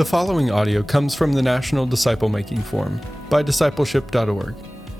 The following audio comes from the National Disciple Making Forum by discipleship.org.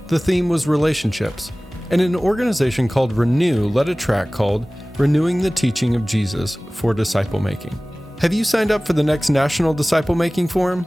The theme was relationships, and an organization called Renew led a track called Renewing the Teaching of Jesus for Disciple Making. Have you signed up for the next National Disciple Making Forum?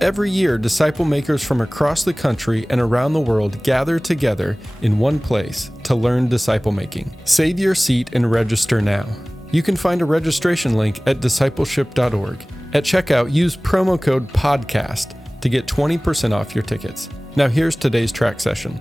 Every year, disciple makers from across the country and around the world gather together in one place to learn disciple making. Save your seat and register now. You can find a registration link at discipleship.org. At checkout, use promo code PODCAST to get 20% off your tickets. Now, here's today's track session.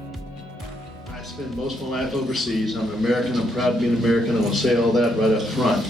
I spend most of my life overseas. I'm an American. I'm proud to be an American. I'm going to say all that right up front.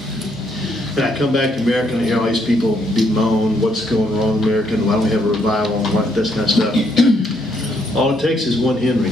And I come back to America and I hear all these people bemoan what's going wrong in America and why don't we have a revival and what this kind of stuff. All it takes is one Henry.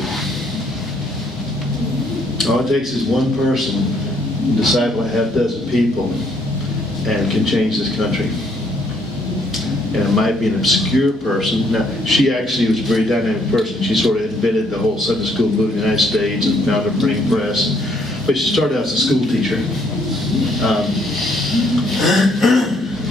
All it takes is one person, disciple a half dozen people, and can change this country and it might be an obscure person. Now, she actually was a very dynamic person. She sort of invented the whole Sunday school movement in the United States and founded a printing press. But she started out as a school teacher. Um,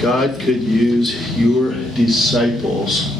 God could use your disciples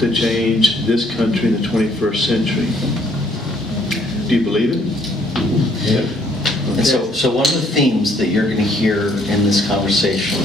to change this country in the 21st century. Do you believe it? Yeah. And so, so one of the themes that you're going to hear in this conversation,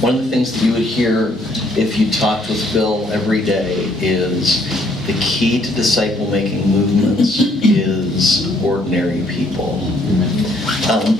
one of the things that you would hear if you talked with Bill every day is the key to disciple making movements is ordinary people. Um,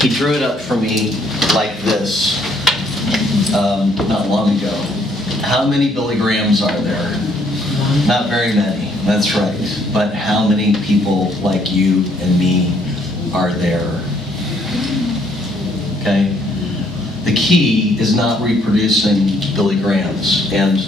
he drew it up for me like this um, not long ago. How many Billy Grahams are there? Not very many, that's right. But how many people like you and me are there? Okay? The key is not reproducing Billy Graham's. And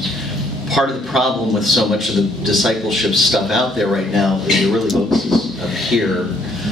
part of the problem with so much of the discipleship stuff out there right now is it really focuses up here.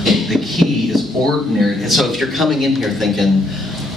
The key is ordinary. And so if you're coming in here thinking,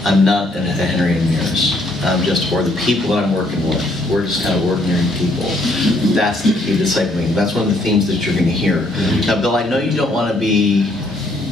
I'm not an Henrietta Mears. I'm just, or the people that I'm working with. We're just kind of ordinary people. That's the key to discipling. That's one of the themes that you're going to hear. Now, Bill, I know you don't want to be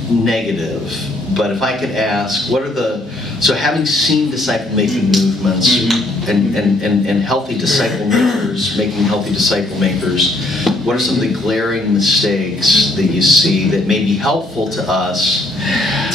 negative, but if I could ask, what are the, so having seen disciple making movements mm-hmm. and, and, and, and healthy disciple makers making healthy disciple makers, what are some of the glaring mistakes that you see that may be helpful to us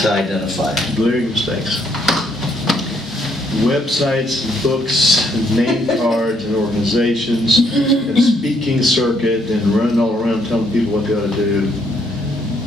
to identify? Glaring mistakes websites, books, name cards, and organizations, and speaking circuit, and running all around telling people what they ought to do.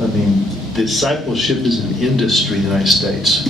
I mean, discipleship is an industry in the United States.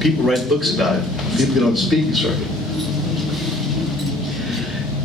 People write books about it. People get on speaking circuit.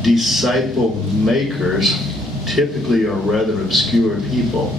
Disciple makers typically are rather obscure people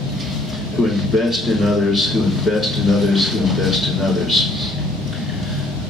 who invest in others, who invest in others, who invest in others.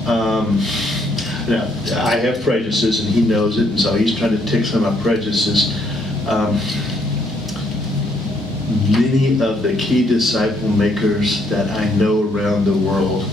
Um, now, I have prejudices, and he knows it, and so he's trying to tick some of my prejudices. Um, many of the key disciple makers that I know around the world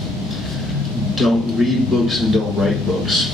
don't read books and don't write books.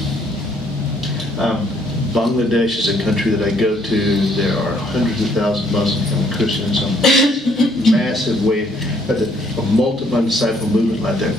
Um, Bangladesh is a country that I go to. There are hundreds of thousands of Muslims and Christians, a massive wave, a multiple disciple movement right there.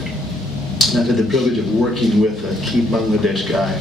I've had the privilege of working with a key Bangladesh guy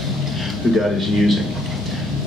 who God is using.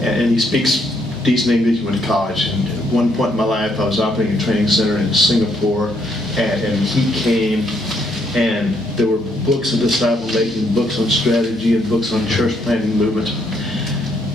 And he speaks decent English, went to college. And one point in my life, I was operating a training center in Singapore, and, and he came, and there were books of disciple making, books on strategy, and books on church planting movement.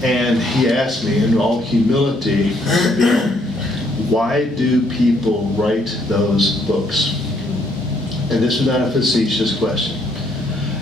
And he asked me, in all humility, why do people write those books? And this is not a facetious question.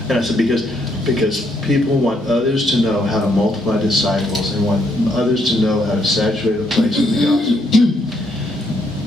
And I said, because because people want others to know how to multiply disciples. and want others to know how to saturate a place with the gospel.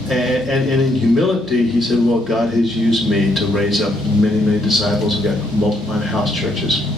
And, and, and, in humility, he said, Well, God has used me to raise up many, many disciples and got multiple house churches.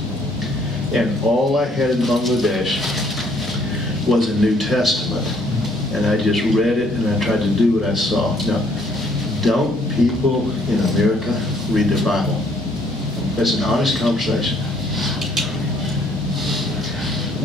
And all I had in Bangladesh was a New Testament. And I just read it and I tried to do what I saw. Now, don't people in America read the Bible? That's an honest conversation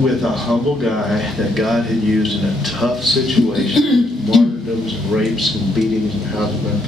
with a humble guy that God had used in a tough situation, martyrdoms and rapes and beatings and husband,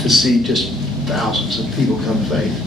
to see just thousands of people come to faith.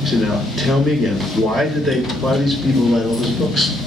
He said, now, tell me again, why did they, why do these people write all these books?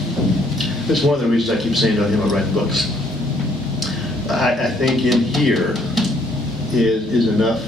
That's one of the reasons I keep saying to him, I write books. I, I think in here is, is enough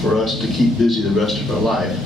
for us to keep busy the rest of our life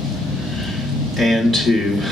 and to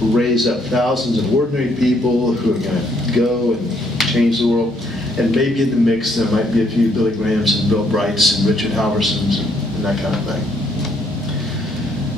raise up thousands of ordinary people who are going to go and change the world. And maybe in the mix, there might be a few Billy Grahams and Bill Brights and Richard Halversons and that kind of thing.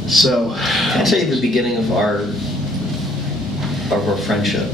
So, I tell you the beginning of our, of our friendship?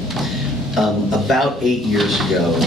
Um, About eight years ago,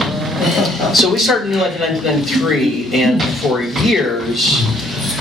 so we started New Life in 1993, and for years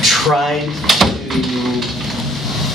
tried to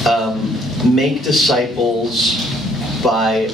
um, make disciples by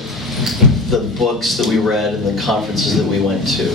the books that we read and the conferences that we went to.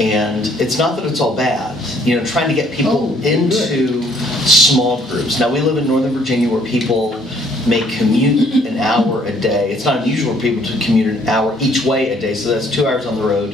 And it's not that it's all bad, you know, trying to get people Oh, good. into small groups. Now, we live in Northern Virginia where people may commute an hour a day. It's not unusual for people to commute an hour each way a day, so that's two hours on the road,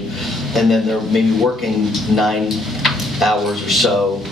and then they're maybe working nine hours or so,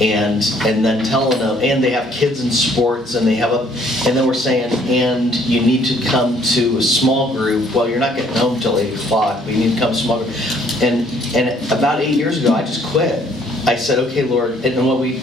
and and then telling them, and they have kids in sports, and they have a, and then we're saying, and you need to come to a small group. Well, you're not getting home till eight o'clock, but you need to come to small group. And and about eight years ago, I just quit. I said, okay, Lord, and what we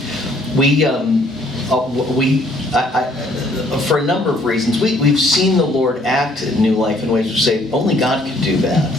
we um, uh, we I, I, for a number of reasons we we've seen the Lord act in New Life in ways we say only God could do that.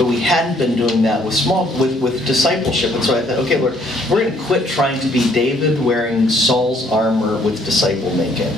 But we hadn't been doing that with small with, with discipleship, and so I thought, okay, Lord, we're going to quit trying to be David wearing Saul's armor with disciple making,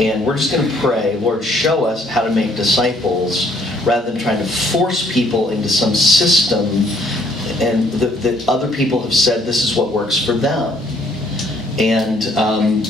and we're just going to pray, Lord, show us how to make disciples rather than trying to force people into some system, and that, that other people have said this is what works for them. And um,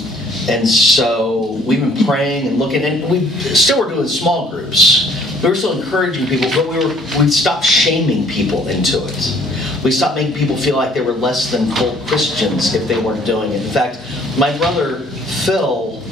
and so we've been praying and looking, and we still were doing small groups. We were still encouraging people, but we were we stopped shaming people into it. We stopped making people feel like they were less than full Christians if they weren't doing it. In fact, my brother Phil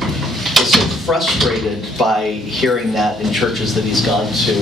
is so frustrated by hearing that in churches that he's gone to.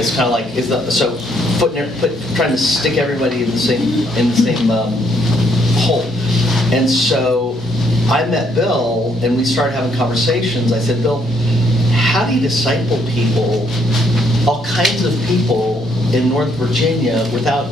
It's kind of like is the, so putting put, trying to stick everybody in the same in the same um, hole. And so I met Bill and we started having conversations. I said, Bill, how do you disciple people, all kinds of people in North Virginia without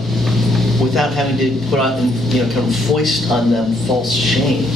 without having to put on you know kind of foist on them false shame?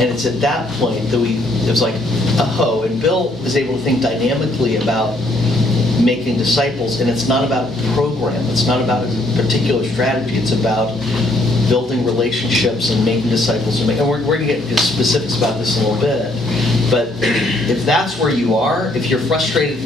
And it's at that point that we it was like, oh, and Bill is able to think dynamically about making disciples, and it's not about a program, it's not about a particular strategy, it's about building relationships and making disciples. And, we're, we're going to get into specifics about this in a little bit. But if that's where you are, if you're frustrated,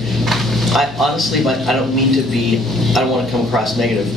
I honestly, but I don't mean to be, I don't want to come across negative.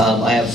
Um, I have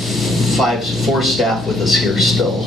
five, four staff with us here still,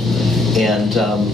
and um,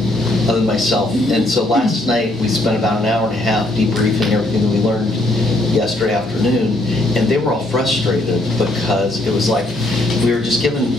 other than myself. And so last night we spent about an hour and a half debriefing everything that we learned yesterday afternoon, and they were all frustrated because it was like we were just given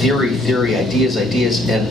theory, theory, ideas, ideas, and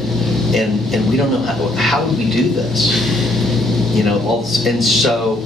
and and we don't know how how do we do this, you know. All this, and so.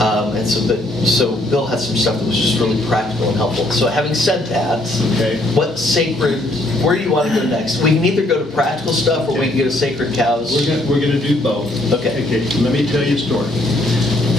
Um, and so, but so Bill had some stuff that was just really practical and helpful. So, having said that, Okay. what sacred? Where do you want to go next? We can either go to practical stuff, or we can go to sacred cows. We're gonna, we're gonna do both. Okay. Okay, let me tell you a story.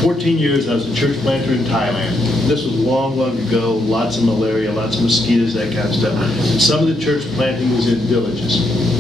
14 years, I was a church planter in Thailand. This was long, long ago, lots of malaria, lots of mosquitoes, that kind of stuff. Some of the church planting was in villages.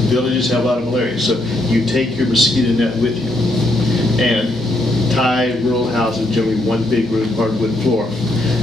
Villages have a lot of malaria, so you take your mosquito net with you. And Thai rural houses, generally one big room, hardwood floor.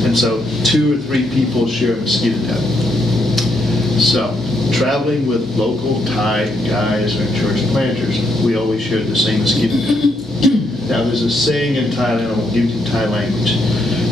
And so two or three people share a mosquito net. So, traveling with local Thai guys or church planters, we always shared the same mosquito net. Now, there's a saying in Thailand, I won't give you Thai language.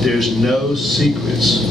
There's no secrets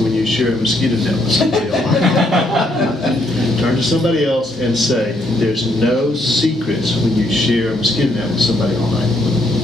when you share a mosquito net with somebody else. Turn to somebody else and say, there's no secrets when you share a mosquito net with somebody online.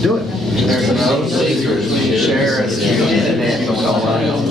Do it. There's no secrets when you share a mosquito net it with someone else.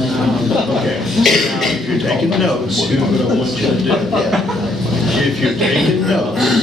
Okay. Now, if you're taking notes, here's what I want you to do. If you're taking notes,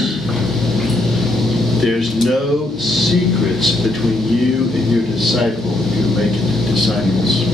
there's no secrets between you and your disciple if you're making disciples.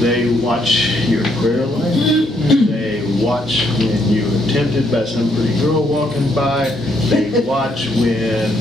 They watch your prayer life. They watch when you're tempted by some pretty girl walking by. They watch when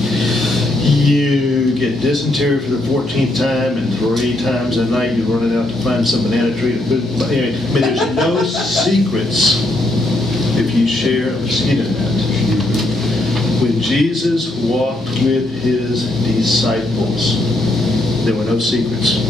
you get dysentery for the 14th time and three times a night you're running out to find some banana tree to put. anyway, I mean, there's no secrets if you share a net. When Jesus walked with his disciples, there were no secrets.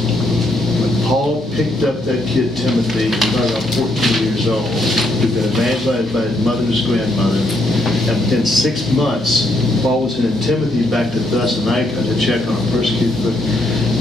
When Paul picked up that kid Timothy, about 14 years old, who'd been evangelized by his mother's grandmother, and within six months, Paul was sending Timothy back to Thessalonica to check on a persecuted.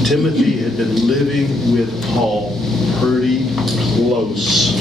Timothy had been living with Paul pretty close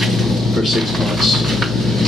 for six months.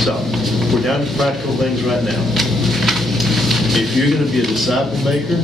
So, we're down to practical things right now. If you're going to be a disciple maker,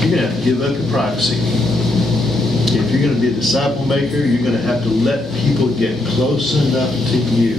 you're going to have to give up your privacy. If you're going to be a disciple maker, you're going to have to let people get close enough to you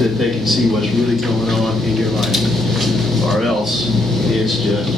that they can see what's really going on in your life. Or else, it's just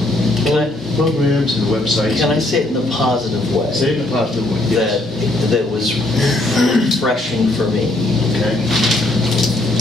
Can I- programs and websites. Can I say it in a positive way? Say it in a positive way, That, that was refreshing for me. Okay?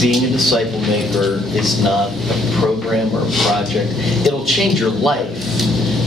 Being a disciple maker is not a program or a project. It'll change your life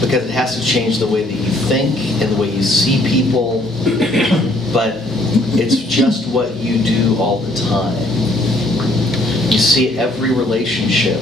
because it has to change the way that you think and the way you see people. But it's just what you do all the time. You see every relationship,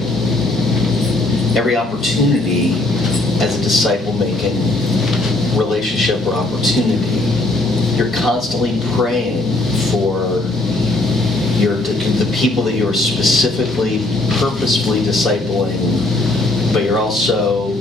every opportunity as a disciple making relationship or opportunity. You're constantly praying for your, the people that you're specifically, purposefully discipling, but you're also,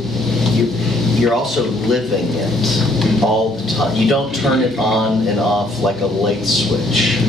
you- you're also living it all the time. You don't turn it on and off like a light switch,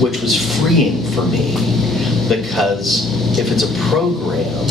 which was freeing for me, because if it's a program,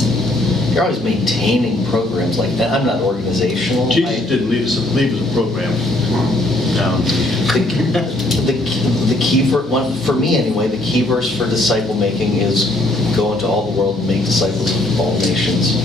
you're always maintaining programs like that. I'm not organizational. I- Jesus didn't leave us, leave us a program. Um, the, the, the key for one for me anyway the key verse for disciple making is go into all the world and make disciples of all nations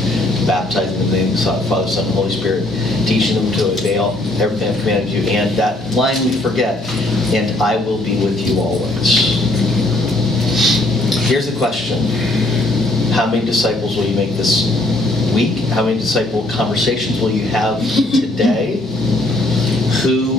baptizing them in the name of the father son and holy spirit teaching them to obey all, everything i've commanded you and that line we forget and i will be with you always. Here's the question. How many disciples will you make this week? How many disciple conversations will you have today? Who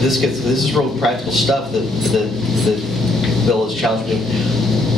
this gets this is real practical stuff that that, that Bill has challenged me.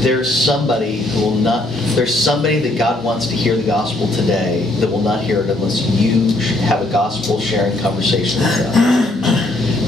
There's somebody who will not. There's somebody that God wants to hear the gospel today that will not hear it unless you have a gospel sharing conversation with them.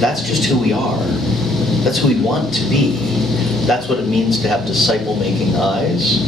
That's just who we are. That's who we want to be. That's what it means to have disciple making eyes,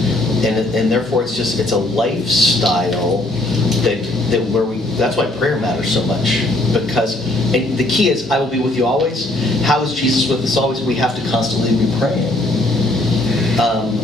and and therefore it's just it's a lifestyle that that where we that's why prayer matters so much because and the key is I will be with you always. How is Jesus with us always? We have to constantly be praying. Um,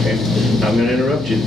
Okay, I'm going to interrupt you.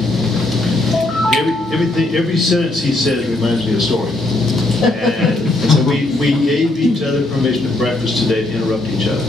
Every, everything, every sentence he says reminds me of a story. And so we, we gave each other permission at breakfast today to interrupt each other.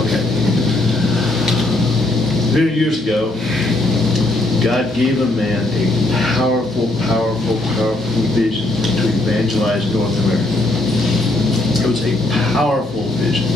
Okay. Many years ago, God gave a man a powerful, powerful, powerful vision to evangelize North America. It was a powerful vision.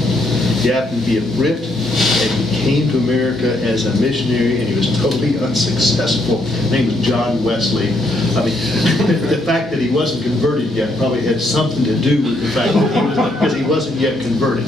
He happened to be a Brit, and he came to America as a missionary, and he was totally unsuccessful. His name was John Wesley. I mean, the fact that he wasn't converted yet probably had something to do with the fact that he was, because he wasn't yet converted.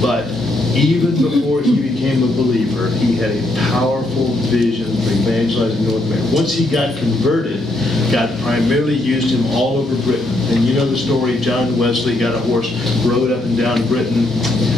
But even before he became a believer, he had a powerful vision for evangelizing North America. Once he got converted, God primarily used him all over Britain. And you know the story, John Wesley got a horse, rode up and down Britain,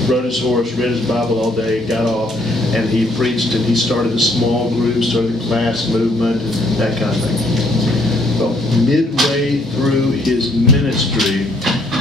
rode his horse, read his Bible all day, got off, and he preached and he started a small group, started a class movement, that kind of thing. Well, midway through his ministry,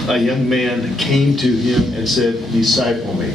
a young man came to him and said, disciple me.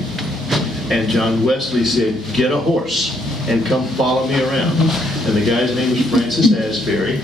And John Wesley said, get a horse and come follow me around. And the guy's name was Francis Asbury.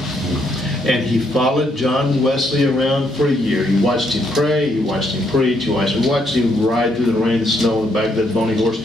And he followed John Wesley around for a year. He watched him pray, he watched him preach, he watched, watched him ride through the rain and snow on the back of that bony horse.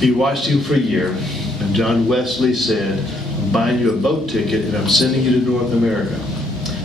He watched him for a year. And John Wesley said, I'm buying you a boat ticket and I'm sending you to North America.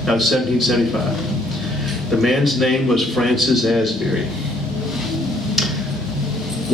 That was 1775. The man's name was Francis Asbury.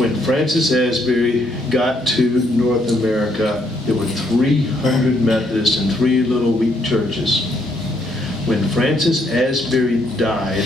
When Francis Asbury got to North America, there were 300 Methodists and three little weak churches. When Francis Asbury died,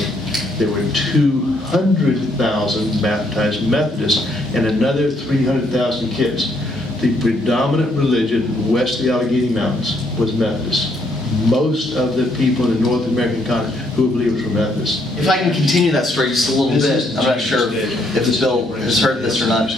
there were 200,000 baptized Methodists and another 300,000 kids. The predominant religion west of the Allegheny Mountains was Methodist. Most of the people in the North American continent who were believers were Methodists. If I can continue that story just a little This bit, I'm not sure Day. if This Bill what has heard this or not.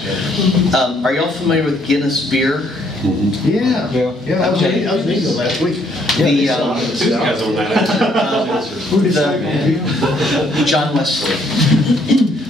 Um, Are y'all familiar with Guinness beer? Yeah, Yeah. yeah, I was in, I was in England last week. The, um, guys on that. the- John Wesley.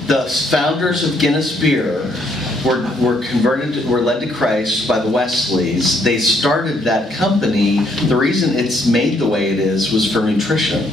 The founders of Guinness Beer were, were converted, were led to Christ by the Wesleys. They started that company. The reason it's made the way it is was for nutrition.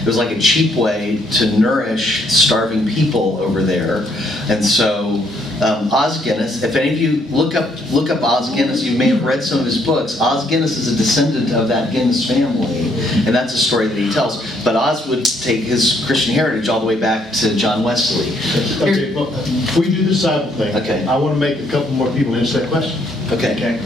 It was like a cheap way to nourish starving people over there. And so um, Os Guinness, if any of you look up look up Os Guinness, you may have read some of his books. Os Guinness is a descendant of that Guinness family, and that's a story that he tells. But Os would take his Christian heritage all the way back to John Wesley. Okay, well, before do the disciple thing. Okay. I want to make a couple more people answer that question. Okay. Okay?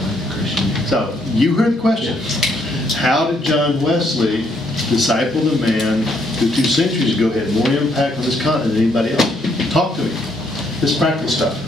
So, you heard the question. How did John Wesley disciple the man who two centuries ago had more impact on this continent than anybody else? Talk to me. This practical stuff.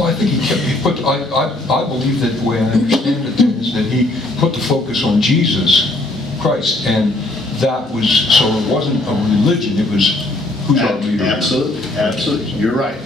Well, I think he he put, I, I, I believe that the way I understand it is that he put the focus on Jesus Christ, and that was, so it wasn't a religion, it was who's our leader. Absolutely, absolutely. You're right.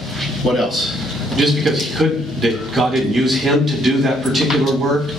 What else? Just because he could, that God didn't use him to do that particular work,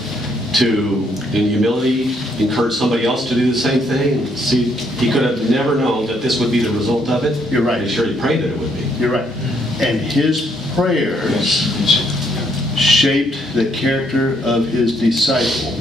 to, in humility, encourage somebody else to do the same thing. See, he could have never known that this would be the result of it. You're right. I'm sure he prayed that it would be. You're right. And his prayers shaped the character of his disciple.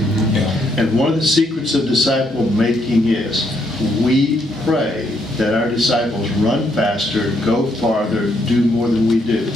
And one of the secrets of disciple making is we pray that our disciples run faster, go farther, do more than we do.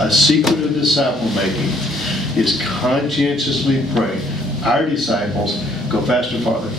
A secret of disciple making is conscientiously praying our disciples go faster, farther.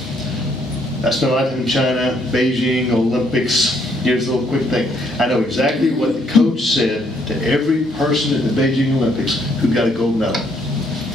That's no like in China, Beijing, Olympics. Here's a little quick thing. I know exactly what the coach said to every person at the Beijing Olympics who got a gold medal.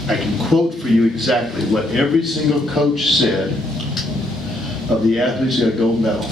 I can quote for you exactly what every single coach said of the athletes who got a gold medal.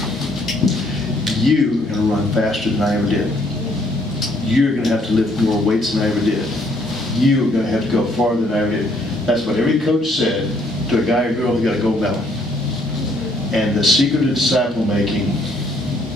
You are going to run faster than I ever did. You're going to have to lift more weights than I ever did. You are going to have to go farther than I ever did. That's what every coach said to a guy or girl who got a gold medal. And the secret of disciple making,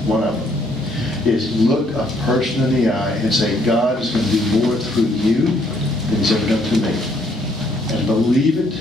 one of them, is look a person in the eye and say, God is going to do more through you than he's ever done through me. And believe it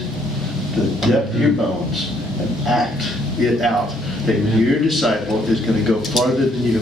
to the depth of your bones and act it out that your disciple is going to go farther than you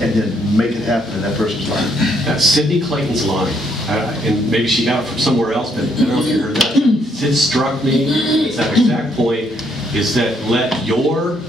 and then make it happen in that person's life. That's Sidney Clayton's line, uh, and maybe she got it from somewhere else, but I don't know if you heard that. It struck me, it's that exact point, is that let your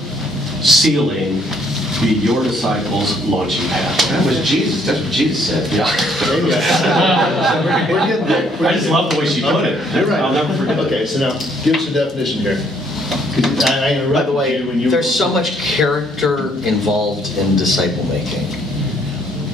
ceiling be your disciples' launching pad. That was Jesus, that's what Jesus said. We're getting there. I just love the way she put it. You're right. I'll never forget. Okay, so now, give us a definition here. I I By the way, you when you. there's so much character involved in disciple making.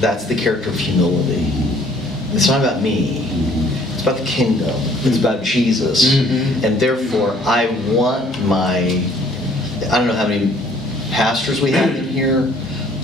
That's the character of humility. It's not about me. It's about the kingdom. It's about Jesus. Mhm. And therefore, I want my, I don't know how many pastors we have in here,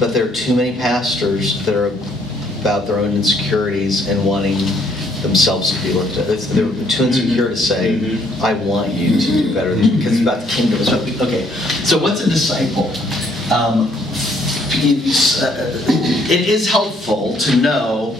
but there are too many pastors that are about their own insecurities and wanting themselves to be looked at. It's- They're too insecure to say, I want you to do better, because it's about the kingdom. About, okay, so what's a disciple? Um, uh, It is helpful to know,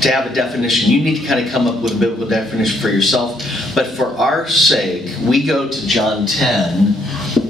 to have a definition. You need to kind of come up with a biblical definition for yourself. But for our sake, we go to John 10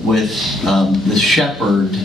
with um, the shepherd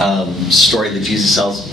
um, story that Jesus tells.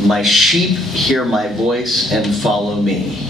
My sheep hear my voice and follow me.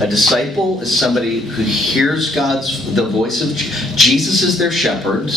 A disciple is somebody who hears God's the voice of Jesus is their shepherd.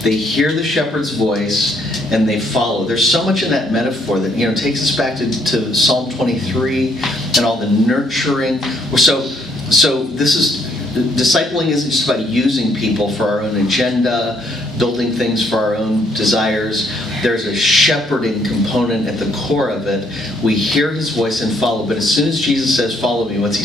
They hear the shepherd's voice and they follow. There's so much in that metaphor that you know takes us back to, to Psalm 23 and all the nurturing. So so this is discipling isn't just about using people for our own agenda, building things for our own desires. there's a shepherding component at the core of it. We hear his voice and follow, but as soon as Jesus says, Follow me, what's he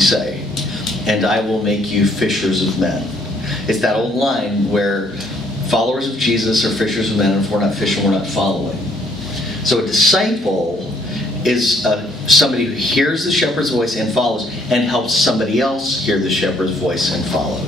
say? And I will make you fishers of men. It's that old line where followers of Jesus are fishers of men, and if we're not fishing, we're not following. So a disciple is uh, somebody who hears the shepherd's voice and follows, and helps somebody else hear the shepherd's voice and follow.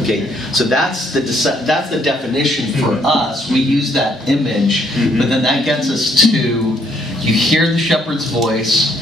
Okay, so that's the that's the definition for mm-hmm. us. We use that image, mm-hmm. but then that gets us to you hear the shepherd's voice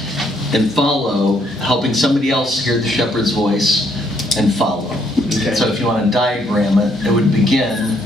and follow, helping somebody else hear the shepherd's voice and follow. Okay. So if you want to diagram it, it would begin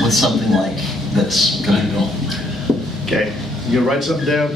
with something like this. Go ahead, Bill. Okay, you write something down?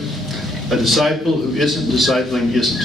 A disciple who isn't discipling isn't.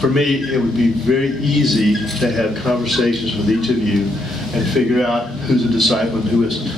For me, it would be very easy to have conversations with each of you and figure out who's a disciple and who isn't.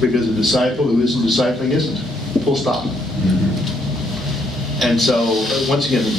Because a disciple who isn't discipling isn't, full stop. And so, once again,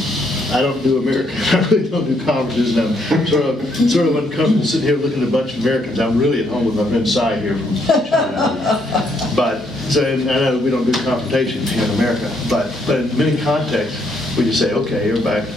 I don't do American, I really don't do conferences, and I'm sort of, sort of uncomfortable sitting here looking at a bunch of Americans. I'm really at home with my friend Cy here from China. But, so, and I know we don't do confrontation here in America, but, but in many contexts, we just say, okay, everybody,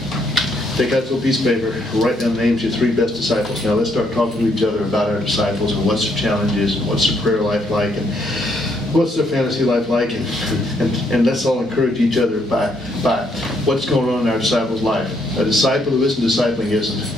take out a piece of paper, write down the names of your three best disciples. Now, let's start talking to each other about our disciples and what's their challenges and what's their prayer life like and what's their fantasy life like, and, and, and let's all encourage each other by, by what's going on in our disciples' life. A disciple who isn't discipling isn't.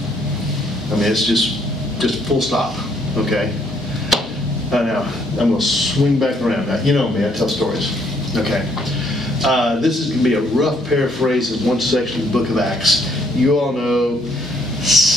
I mean, it's just, just full stop, okay? Uh, now, I'm gonna swing back around. Now, you know me, I tell stories, okay? Uh, this is gonna be a rough paraphrase of one section of the book of Acts. You all know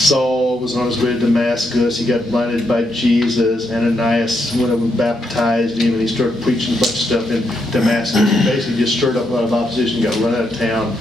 Saul was on his way to Damascus. He got blinded by Jesus. Ananias went and baptized him, and he started preaching a bunch of stuff in Damascus. He basically just stirred up a lot of opposition, got run out of town.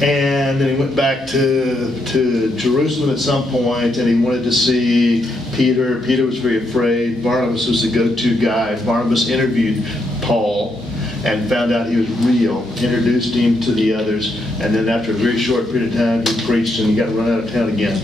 And then he went back to, to Jerusalem at some point, and he wanted to see Peter. Peter was very afraid. Barnabas was the go-to guy. Barnabas interviewed Paul and found out he was real, introduced him to the others, and then after a very short period of time, he preached and he got run out of town again.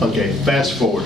Okay, fast forward.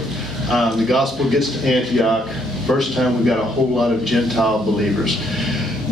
Um, the gospel gets to Antioch. First time we've got a whole lot of Gentile believers.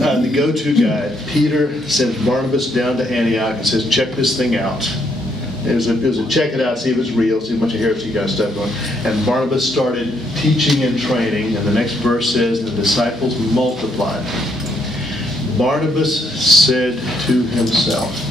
Uh, the go-to guy, Peter, sends Barnabas down to Antioch and says, check this thing out. It was, a, it was a check it out, see if it's real, see a bunch of heresy kind of stuff going. And Barnabas started teaching and training, and the next verse says, the disciples multiplied. Barnabas said to himself,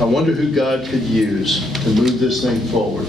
I wonder who God could use to move this thing forward.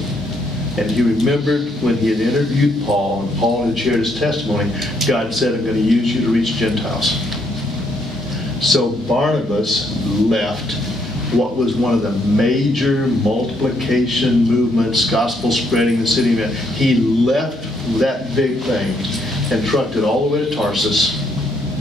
And he remembered when he had interviewed Paul, and Paul had shared his testimony, God said, I'm going to use you to reach Gentiles. So Barnabas left what was one of the major multiplication movements, gospel spreading in the city. Of he left that big thing and trucked it all the way to Tarsus.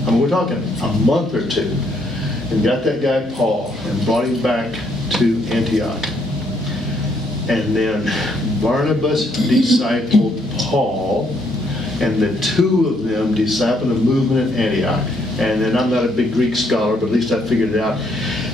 I mean, we're talking a month or two, and got that guy Paul and brought him back to Antioch. And then Barnabas discipled Paul, and the two of them discipled a movement in Antioch. And then I'm not a big Greek scholar, but at least I figured it out.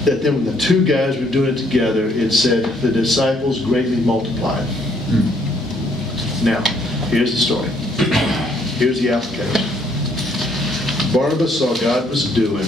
That then when the two guys were doing it together, it said the disciples greatly multiplied. Hmm. Now, here's the story. Here's the application. Barnabas saw God was doing,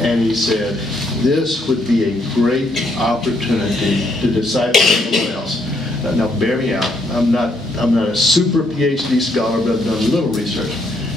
and he said, this would be a great opportunity to disciple someone else. Now, now, bear me out. I'm not, I'm not a super PhD scholar, but I've done a little research.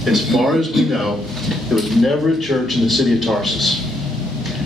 As far as we know, there was never a church in the city of Tarsus.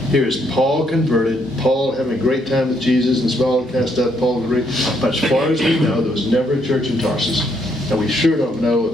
Here is Paul converted, Paul having a great time with Jesus and all that kind of stuff, Paul great. But as far as we know, there was never a church in Tarsus. And we sure don't know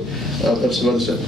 of, of some other stuff.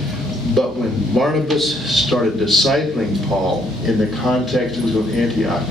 But when Barnabas started discipling Paul in the context of Antioch,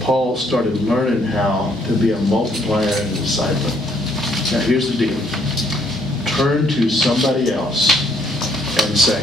Paul started learning how to be a multiplier and a discipler. Now here's the deal. Turn to somebody else and say,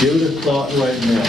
give it a thought right now.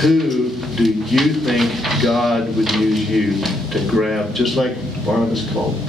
Who do you think God would use you to grab, just like Barnabas called,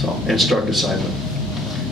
so, and start discipling?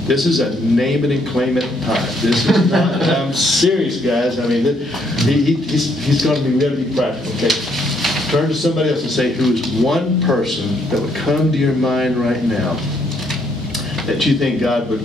This is a name it and claim it time. This is not, I'm serious, guys. I mean, he, he, he's, he's going to be really practical, okay? turn to somebody else and say, who is one person that would come to your mind right now that you think God would,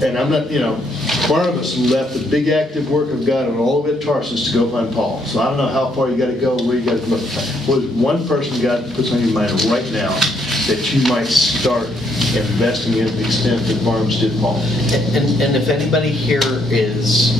and I'm not, you know, Barnabas left the big active work of God on all of it Tarsus to go find Paul. So I don't know how far you got to go, where you got to look. What is one person God puts on your mind right now that you might start investing in the extent that Barnabas did Paul? And, and if anybody here is,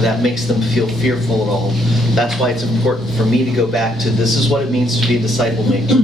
that makes them feel fearful at all, that's why it's important for me to go back to, this is what it means to be a disciple maker.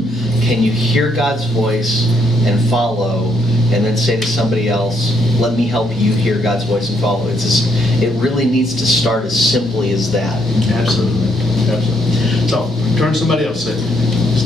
Can you hear God's voice and follow, and then say to somebody else, let me help you hear God's voice and follow? It's just, it really needs to start as simply as that. Absolutely, absolutely. So, turn to somebody else,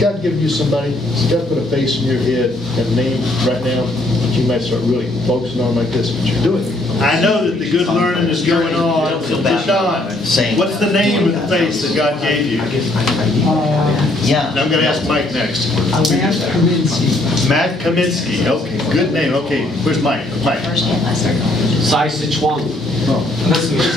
God given you somebody, has God put a face in your head and name right now that you might start really focusing on like this, what you're doing? I know that the good learning is going on. Don't feel bad about Don, what's the name of the face that God gave you? Uh, yeah. And I'm gonna ask Mike next. Matt Kaminsky. Matt Kaminsky, okay, good name, okay, where's Mike? Mike. First and last name. Sai Sichuan. Oh.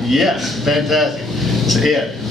Yes, fantastic. So Ed,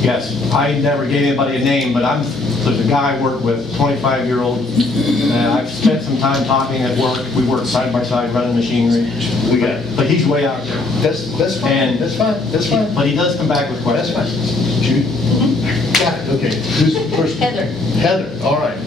Yes, I never gave anybody a name, but I'm, there's a guy I work with, 25-year-old, and I've spent some time talking at work. We work side by side running machinery. we got it. But he's way out there. That's, that's fine, And- that's fine, that's fine. But he does come back with questions. That's questions. fine. Jude? Got it, okay. Who's the first? Heather. Heather, all right.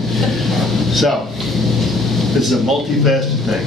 So, this is a multifaceted thing.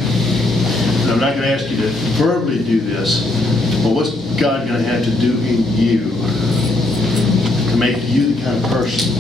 And I'm not going to ask you to verbally do this, but what's God going to have to do in you to make you the kind of person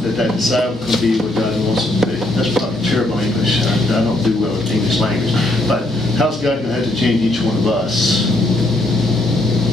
that that disciple can be what God wants them to be? That's probably terrible English. I I don't do well with English language. But how's God going to have to change each one of us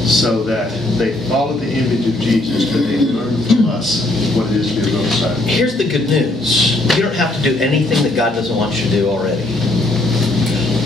so that they follow the image of Jesus, that they learn from us what it is to be a real disciple? Here's the good news. You don't have to do anything that God doesn't want you to do already.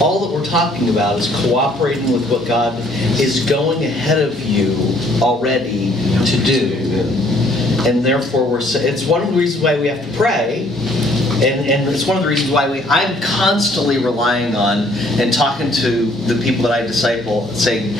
All that we're talking about is cooperating with what God is going ahead of you already to do. And therefore, we're, it's one of the reasons why we have to pray. And, and it's one of the reasons why we, I'm constantly relying on and talking to the people that I disciple, saying,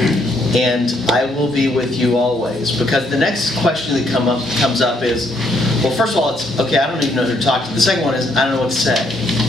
and I will be with you always. Because the next question that come up, comes up is, well, first of all, it's, okay, I don't even know who to talk to. The second one is, I don't know what to say.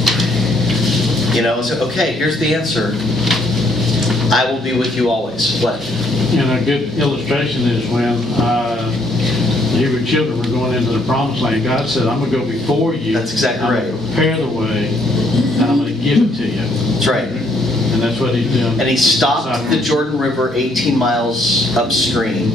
You know, so, okay, here's the answer. I will be with you always. What? And a good illustration is when uh, the Hebrew children were going into the promised land, God said, I'm going to go before you. That's exactly I'm right. Prepare the way, and I'm going to give it to you. That's right. And that's what he's doing. And he stopped the Jordan River 18 miles upstream.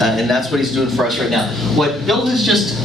Uh, and that's what he's doing for us right now. What Bill has just,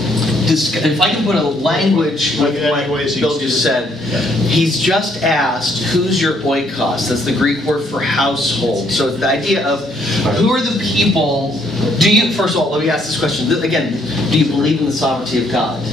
if I can put a language with Like, what Bill just said, he's just asked, who's your oikos? That's the Greek word for household. So the idea of who are the people, do you, first of all, let me ask this question. Again, do you believe in the sovereignty of God?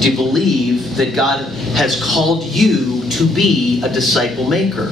Do you believe that God has called you to be a disciple maker?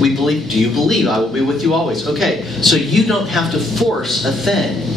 We believe, do you believe I will be with you always? Okay, so you don't have to force a thing.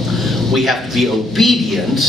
We have to be obedient.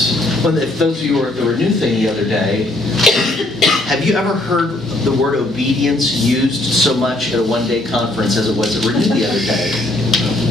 When, if those of you were at the Renew thing the other day, have you ever heard the word obedience used so much at a one-day conference as it was at Renew the other day?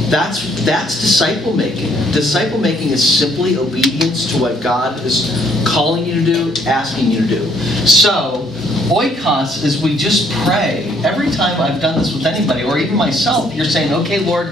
That's, that's disciple making. Disciple making is simply obedience to what God is calling you to do, asking you to do. So, oikos is we just pray. Every time I've done this with anybody, or even myself, you're saying, okay, Lord,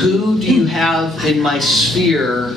who do you have in my sphere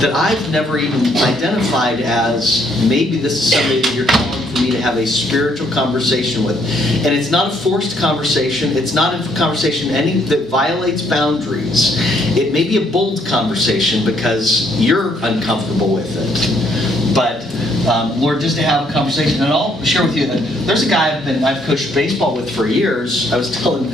that I've never even identified as maybe this is somebody that you're calling for me to have a spiritual conversation with. And it's not a forced conversation. It's not a conversation any that violates boundaries. It may be a bold conversation because you're uncomfortable with it. But um, Lord, just to have a conversation, and I'll share with you. that There's a guy I've been I've coached baseball with for years. I was telling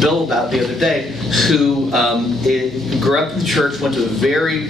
Bill about the other day, who um, i- grew up in the church, went to a very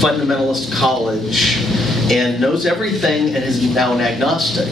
fundamentalist college, and knows everything, and is now an agnostic.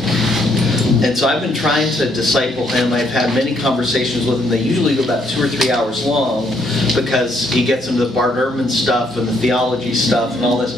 And so I've been trying to disciple him. I've had many conversations with him. They usually go about two or three hours long because he gets into the Bart Ehrman stuff and the theology stuff and all this.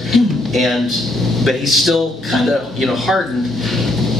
And but he's still kind of you know hardened.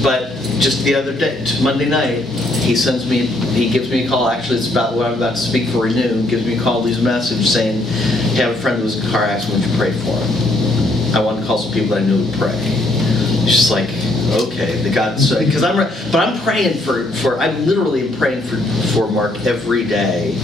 But just the other day, Monday night, he sends me, he gives me a call, actually it's about what I'm about to speak for Renew, gives me a call, leaves a message saying, hey, I have a friend who was in a car accident, would you pray for him? I want to call some people that I knew would pray. It's just like, okay, the God, because I'm, but I'm praying for, for, I'm literally praying for, for Mark every day.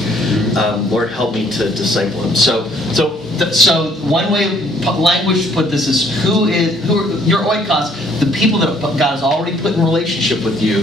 Um, Lord, help me to disciple him. So, so, th- so one way, language to put this is who is, who are, your oikos, the people that God has already put in relationship with you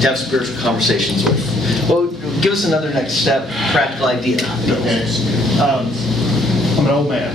to have spiritual conversations with. Well, give us another next step, practical idea. Okay. Um, I'm an old man.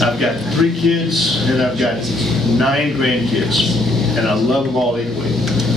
I've got three kids and I've got nine grandkids, and I love them all equally.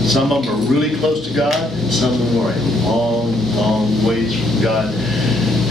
Some of them are really close to God, and some of them are a long, long ways from God,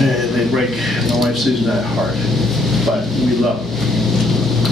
and they break my wife Susan and heart. But we love them.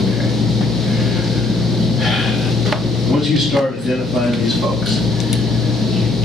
Okay. Once you start identifying these folks,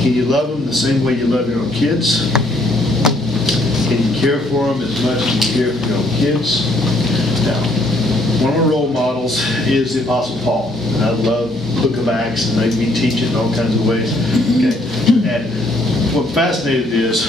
can you love them the same way you love your own kids? Can you care for them as much as you care for your own kids? Now, one of our role models is the Apostle Paul. And I love Book of Acts, and they we teach it in all kinds of ways. Okay, and what fascinated is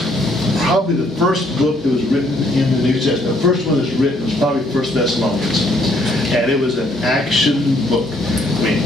probably the first book that was written in the New Testament. The first one that's written was probably First Thessalonians, and it was an action book. I mean,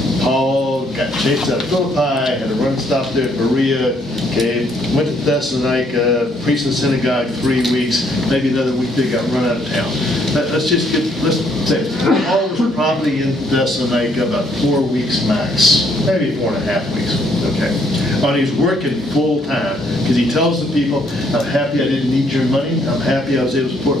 Paul got chased out of Philippi, had to run stop there at Berea, okay, went to Thessalonica, preached in the synagogue three weeks, maybe another week they got run out of town. Let- Let's just get, let's say, Paul was probably in Thessalonica about four weeks max, maybe four and a half weeks, okay? And he's working full-time, because he tells the people, I'm happy I didn't need your money, I'm happy I was able to support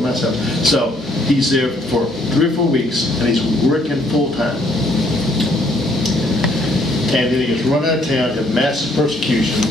myself. So he's there for three or four weeks, and he's working full-time. And then he gets run out of town, had massive persecution.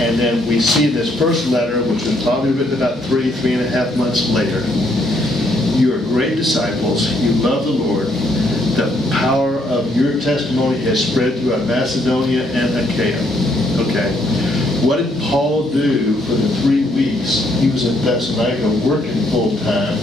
And then we see this first letter, which was probably written about three, three and a half months later. You are great disciples. You love the Lord. The power of your testimony has spread throughout Macedonia and Achaia. Okay. What did Paul do for the three weeks he was in Thessalonica working full time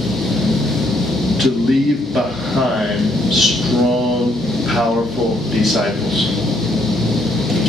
to leave behind strong, powerful disciples?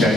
Okay?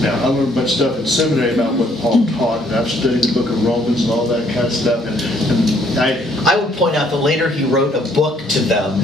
Now, I learned a bunch of stuff in seminary about what Paul taught, and I've studied the book of Romans and all that kind of stuff, and, and I, I would point out that later he wrote a book to them.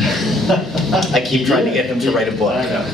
I keep trying to get him to write a book. I know.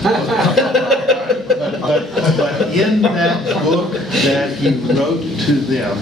But, but, but in that book that he wrote to them,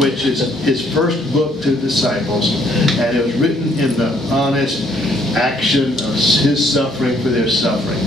which is his first book to the disciples, and it was written in the honest action of his suffering for their suffering,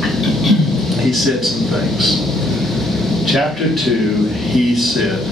he said some things. Chapter 2, he said,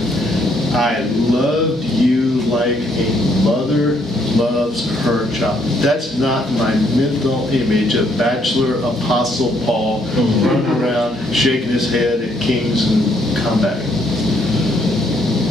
I loved you like a mother loves her child. That's not my mental image of bachelor apostle Paul mm-hmm. running around shaking his head at kings and combat.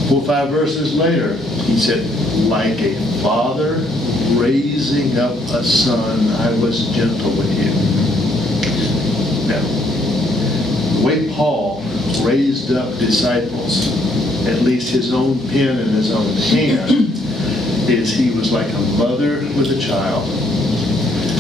Four or five verses later, he said, like a father raising up a son, I was gentle with you. Now, way Paul raised up disciples, at least his own pen and his own hand, is he was like a mother with a child,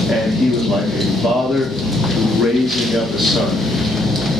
and he was like a father raising up a son.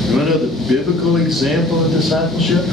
You want to know the biblical example of discipleship?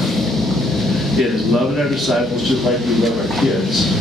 It is loving our disciples just like we love our kids.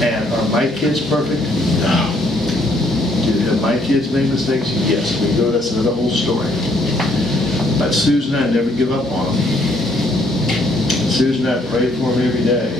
And are my kids perfect? No. Do have my kids made mistakes? Yes. We go, that's another whole story. But Susan I never give up on them. Susan I pray for them every day.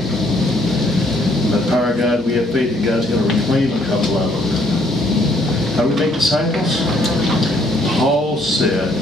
By the power of God, we have faith that God's going to reclaim a couple of them. How do we make disciples? Paul said,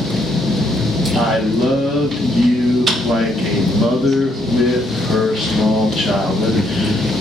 I loved you like a mother with her small child.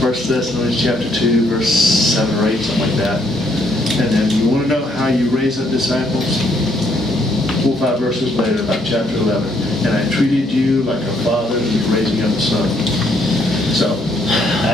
First Thessalonians chapter 2, verse 7 or 8, something like that. And then you want to know how you raise up disciples? Four or five verses later, about chapter 11. And I treated you like a father who's raising up a son. So,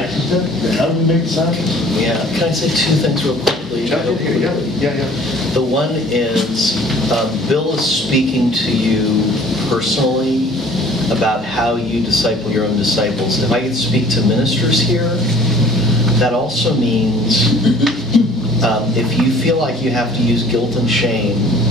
step, how do we make disciples? Yeah, can I say two things real quickly? Yeah, yeah, yeah, yeah, yeah. The one is, um, Bill is speaking to you personally about how you disciple your own disciples. If I could speak to ministers here, that also means um, if you feel like you have to use guilt and shame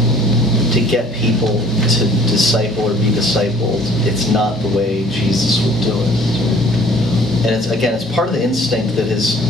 to get people to disciple or be discipled. It's not the way Jesus would do it. And it's, again, it's part of the instinct that has,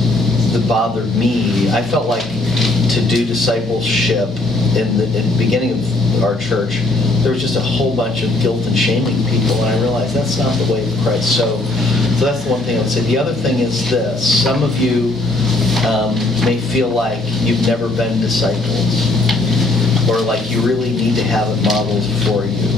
that bothered me. I felt like to do discipleship in the, in the beginning of our church, there was just a whole bunch of guilt and shaming people, and I realized that's not the way of Christ. So, so that's the one thing I would say. The other thing is this: some of you um, may feel like you've never been disciples, or like you really need to have it modeled for you.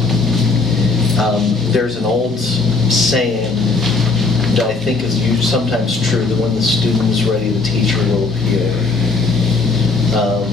Um, there's an old saying that I think is sometimes true that when the student is ready, the teacher will appear. Um,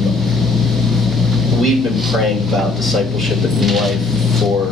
we've been praying about discipleship at New Life for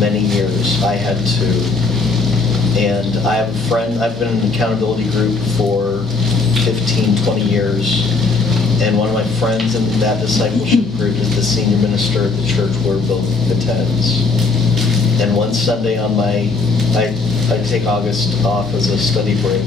many years. I had to. And I have a friend, I've been in an accountability group for 15, 20 years. And one of my friends in that discipleship group is the senior minister of the church where Bill attends. And one Sunday on my, I, I take August off as a study break.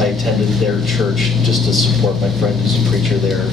I attended their church just to support my friend who's a preacher there.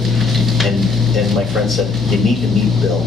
And, and my friend said, you need to meet Bill.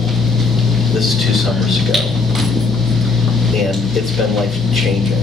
This is two summers ago. And it's been life changing.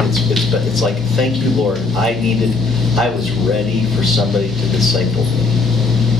It's, it's it's like, thank you, Lord. I needed, I was ready for somebody to disciple me.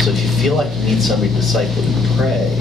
So if you feel like you need somebody to disciple you, pray.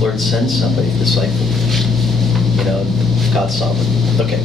Lord, send somebody to disciple you. You know, God's sovereign. Okay.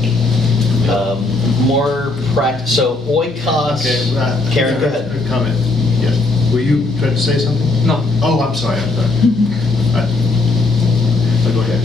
Um, More practice, so oikos, Okay, right. Karen, go ahead. A Comment. Yes. Were you trying to say something? No. Oh, I'm sorry, I'm sorry. All right. Oh, uh, Go ahead.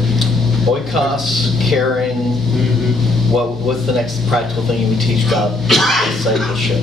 Oikos, caring, mm-hmm. what, what's the next practical thing you would teach about discipleship?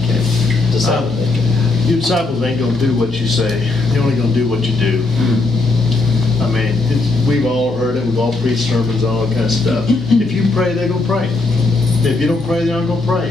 Disciple making. Your disciples ain't gonna do what you say, they're only gonna do what you do. Hmm. I mean, it's, we've all heard it, we've all preached sermons, all that kind of stuff. Hmm. If you pray, they're gonna pray. If you don't pray, they're not gonna pray.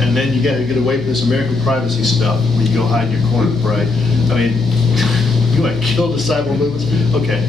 And then you gotta get away from this American privacy stuff, where you go hide in your corner and pray. I mean, you want to kill disciple movements? Okay.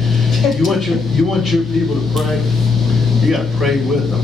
You want your, you want your people to pray? You gotta pray with them,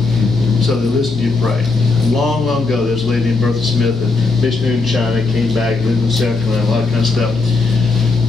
so they listen to you pray. Long, long ago, there's a lady named Bertha Smith, a missionary in China, came back, lived in South Carolina, a lot of kind of stuff.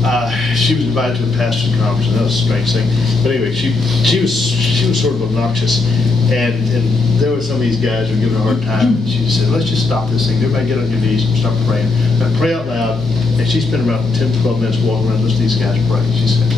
Uh, she was invited to a pastor's conference, and that was a strange thing. But anyway, she, she was, she was sort of obnoxious. And, and there were some of these guys who were giving her a hard time, and she said, let's just stop this thing. Everybody get on your knees and start praying. And pray out loud. And she spent about 10, 12 minutes walking around listening to these guys pray. She said,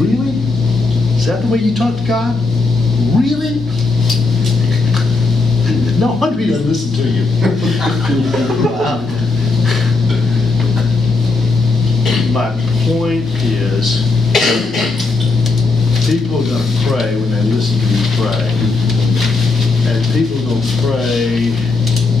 really? Is that the way you talk to God? Really? No wonder he doesn't listen to you. My point is, people are gonna pray when they listen to you pray. And people are gonna pray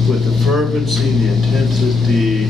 with the fervency, the intensity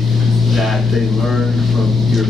that they learn from your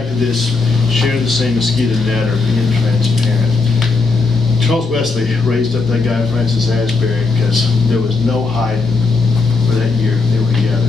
back to this, share the same mosquito net or being transparent. Charles Wesley raised up that guy Francis Asbury because there was no hiding for that year they were together.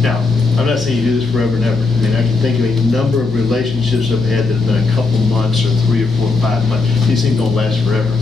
Now, I'm not saying you do this forever and ever. I mean, I can think of a number of relationships I've had that have been a couple months or three or four or five months. These things don't last forever.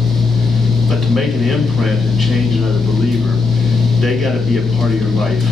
But to make an imprint and change another believer, they got to be a part of your life.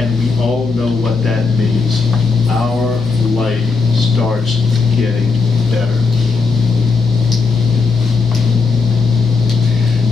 And we all know what that means. Our life starts getting better.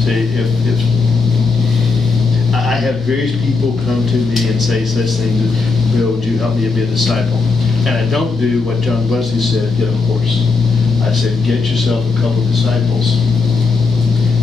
See, if, if, I have various people come to me and say such things, Bill, would you help me to be a disciple? And I don't do what John Wesley said, get a horse. I said, get yourself a couple disciples,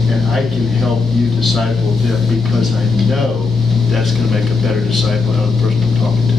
and I can help you disciple them because I know that's gonna make a better disciple out of the person I'm talking to.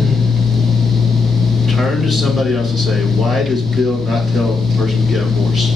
Mm-hmm. Turn to somebody else and say, why does Bill not tell the person to get a horse?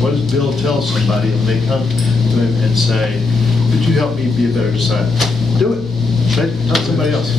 What does Bill tell somebody when they come to him and say, would you help me be a better disciple? Do it. Say, Tell somebody else.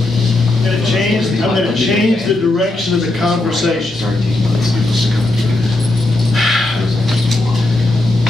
I'm gonna change, I'm gonna change the direction of the conversation.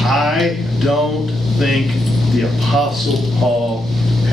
I don't think the Apostle Paul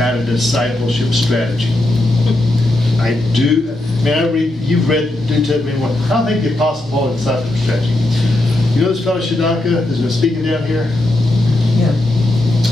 had a discipleship strategy. I do, I mean, I read, you've read New Testament, one. I don't think the Apostle Paul had a discipleship strategy. You know this fellow Shadaka who's been speaking down here? Yeah.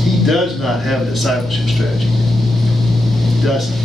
He does not have a discipleship strategy. He doesn't.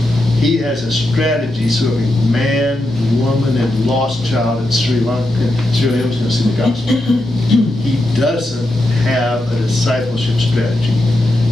He has a strategy so every man, woman, and lost child in Sri Lanka, Sri Lanka is going to see the gospel. He doesn't have a discipleship strategy.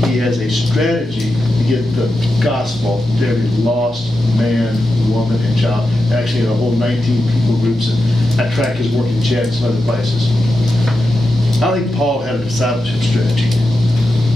He has a strategy to get the gospel to every lost man, woman, and child. Actually, in a whole 19 people groups, and I track is working Chad and some other places. I think Paul had a discipleship strategy.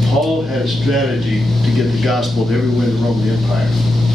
Paul had a strategy to get the gospel to everywhere in the Roman Empire.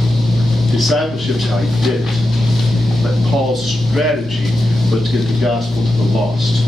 Discipleship's how he did it. But Paul's strategy was to get the gospel to the lost.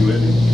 You with me?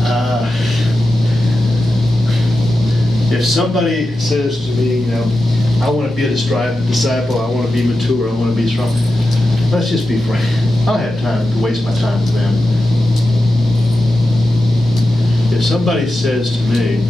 Uh, if somebody says to me, you know, I want to be a disciple, I want to be mature, I want to be strong, let's just be frank. I don't have time to waste my time with them. If somebody says to me,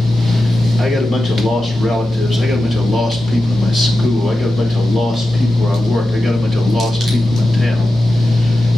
I got a bunch of lost relatives, I got a bunch of lost people in my school, I got a bunch of lost people where I work, I got a bunch of lost people in town,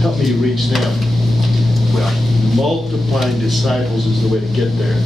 help me reach them. Well, multiplying disciples is the way to get there.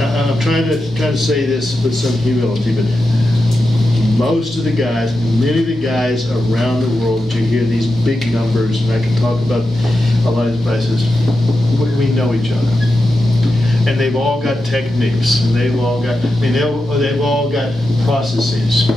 I'm trying to, trying to say this with some humility, but most of the guys, many of the guys around the world, you hear these big numbers, and I can talk about a lot of these places, we we know each other. And they've all got techniques, and they've all got, I mean, they've all got processes.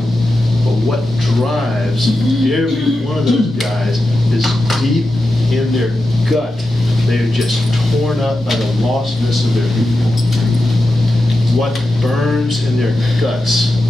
But what drives every one of those guys is deep in their gut. They're just torn up by the lostness of their people. What burns in their guts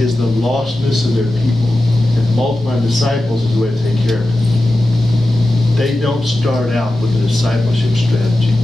is the lostness of their people. And multiplying disciples is the way to take care of it. They don't start out with a discipleship strategy.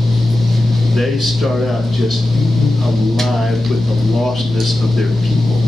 They start out just alive with the lostness of their people.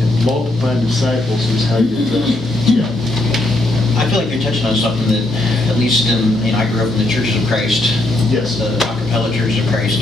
And multiplying disciples is how you do it. Yeah. I feel like you're touching on something that, at least in, you know, I grew up in the Churches of Christ. Yes. The acapella Church of Christ.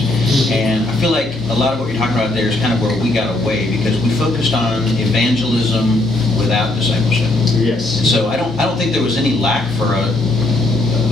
And I feel like a lot of what you're talking about there is kind of where we got away because we focused on evangelism without discipleship. Yes. And so I don't, I don't think there was any lack for a,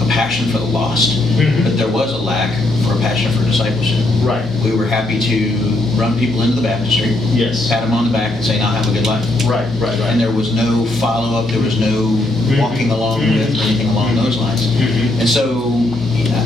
a passion for the lost, Mhm. but there was a lack for a passion for discipleship. Right. We were happy to run people into the baptistry. Yes. Pat them on the back and say, now have a good life. Right, right, right. And there was no follow-up, there was no walking along with, or anything along those lines. Mhm. And so,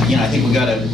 you know, I think we gotta,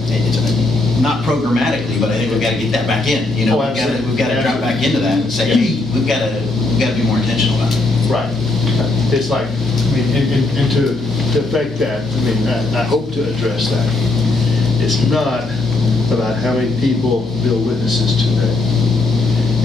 not programmatically, but I think we've gotta get that back in, you know? Oh, We've gotta, absolutely. we've gotta drop back into that and say, Yes. hey, we've gotta, we've gotta be more intentional about it. Right. It's like, I mean, and, and- and to, to affect that, I mean, I, I hope to address that. It's not about how many people Bill witnesses today.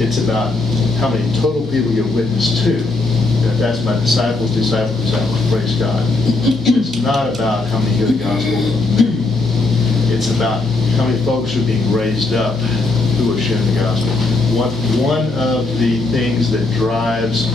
It's about how many total people you witness to. That- That's my disciples, disciples, disciples, praise God. It's not about how many hear the gospel. It's about how many folks are being raised up who are sharing the gospel. One, one of the things that drives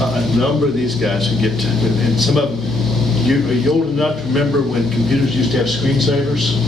a a number of these guys who get, to- and some of them, you, are you old enough to remember when computers used to have screensavers?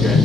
Okay.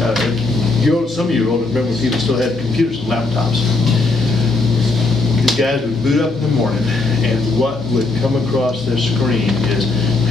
Uh, You're, some of you are old enough to remember when people still had computers and laptops. These guys would boot up in the morning, and what would come across their screen is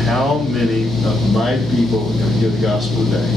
how many of my people are going to hear the gospel today?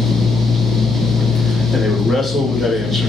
And they would wrestle with that answer.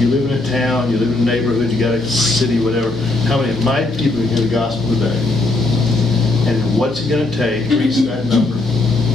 You live in a town, you live in a neighborhood, you got a city, whatever. How many of my people are going to hear the gospel today? And what's it going to take to increase that number?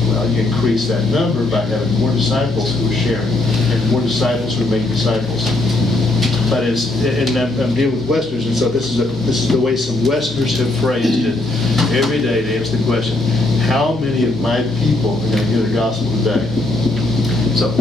Well, you increase that number by having more disciples who are sharing, and more disciples who are making disciples. But as, and I'm I'm dealing with Westerners, and so this is, a this is the way some Westerners have phrased it every day to answer the question, how many of my people are going to hear the gospel today? So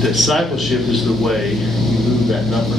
discipleship is the way you move that number.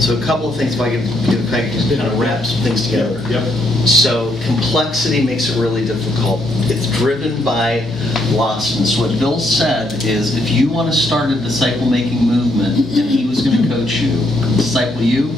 So a couple of things, if I could, if I could kind of wrap some things together. Yep. So complexity makes it really difficult. It's driven by lostness. What Bill said is if you want to start a disciple-making movement and he was going to coach you, disciple you,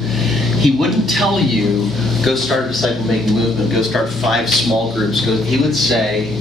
he wouldn't tell you, go start a disciple-making movement, go start five small groups. Go, he would say,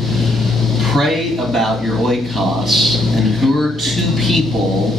pray about your oikos and who are two people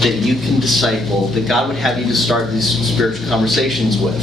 that you can disciple, that God would have you to start these spiritual conversations with.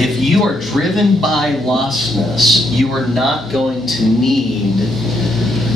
If you are driven by lostness, you are not going to need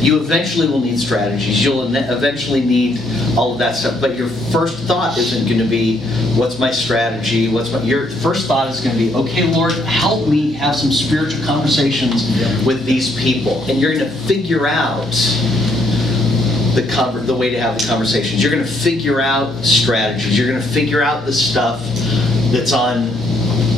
You eventually will need strategies. You'll eventually need all of that stuff. But your first thought isn't going to be, "What's my strategy? What's my?" Your first thought is going to be, "Okay, Lord, help me have some spiritual conversations with these people," and you're going to figure out the the way to have the conversations. You're going to figure out strategies. You're going to figure out the stuff that's on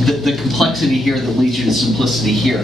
the, the complexity here that leads you to simplicity here.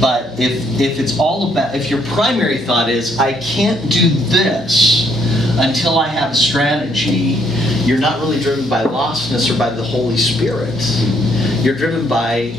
But if if it's all about if your primary thought is I can't do this until I have a strategy, you're not really driven by lostness or by the Holy Spirit. You're driven by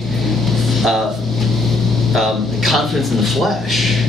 uh, um, confidence in the flesh.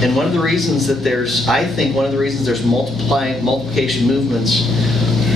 And one of the reasons that there's, I think, one of the reasons there's multiplying multiplication movements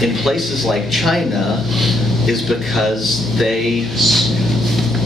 in places like China is because they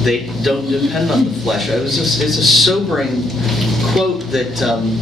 they don't depend on the flesh. It was it's a sobering quote that um,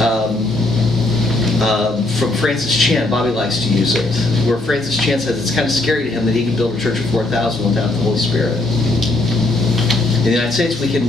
um, um, from Francis Chan. Bobby likes to use it, where Francis Chan says it's kind of scary to him that he can build a church of 4,000 without the Holy Spirit. In the United States, we can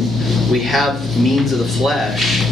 we have means of the flesh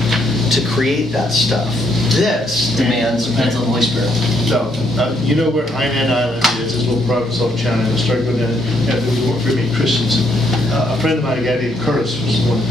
to create that stuff. This demands on the Holy Spirit. So, uh, you know where Hainan Island is, this little province of China, and I started going down, and there were very Christians. Uh, A friend of mine, a guy named Curtis, was one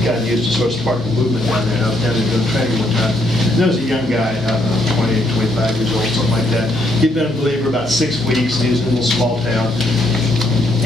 guy used to sort of spark the movement down there, was down there doing training one time. And there was a young guy, I don't know, 28, 25 years old, something like that. He'd been a believer about six weeks, and he was in a little small town.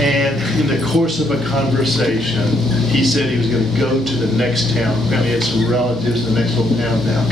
And in the course of a conversation, he said he was going to go to the next town. Apparently, he had some relatives in the next little town down.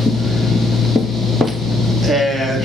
And,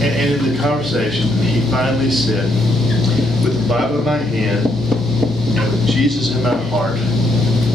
and in the conversation, he finally said, with the Bible in my hand and with Jesus in my heart,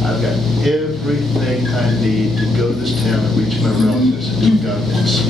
I've got everything I need to go to this town and reach my relatives and do what God wants.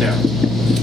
Now,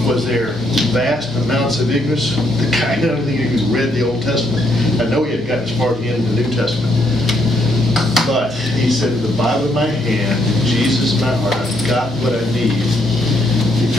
was there vast amounts of ignorance? The kind of don't he read the Old Testament. I know he had gotten as far as the end of the New Testament. But he said, with the Bible in my hand and Jesus in my heart, I've got what I need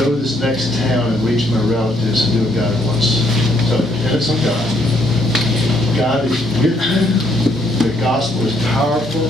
go to this next town and reach my relatives and do what God wants. So dependence on God. God is. The gospel is powerful.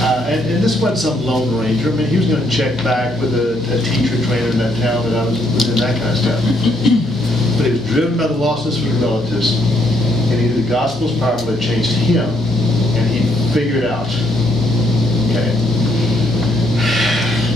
Uh, and, and this wasn't some lone ranger. I mean, he was going to check back with a, a teacher trainer in that town that I was, was in, that kind of stuff. But he was driven by the lostness of his relatives. And he knew the gospel was powerful. It changed him. And he figured out. Okay.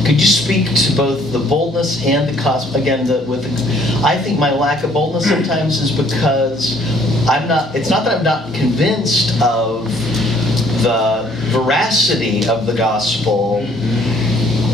Could you speak to both the boldness and the cost? Again, the, with the, I think my lack of boldness sometimes is because I'm not. It's not that I'm not convinced of the veracity of the gospel.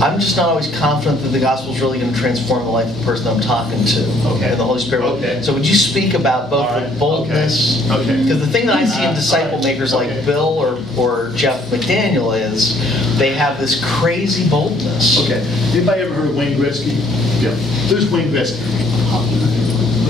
I'm just not always confident that the gospel is really going to transform the life of the person I'm talking to. Okay. And the Holy Spirit. Okay. So would you speak about both All right. the boldness? Okay. Okay. Because the thing that I see in Uh, disciple makers like Okay. Bill or, or Jeff McDaniel is they have this crazy boldness. Okay. Anybody ever heard of Wayne Gretzky? Yeah. Who's Wayne Gretzky?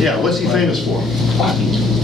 Yeah. What's he famous for?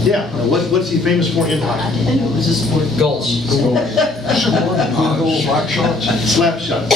Yeah. uh, What, what's he famous for in hockey? Goals. Slap shots. Slap shot.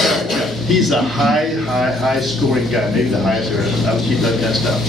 He's a high, high, high scoring guy, maybe the highest there. I was keeping that kind of stuff.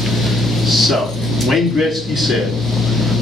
So Wayne Gretzky said,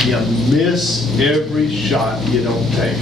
"You miss every shot you don't take.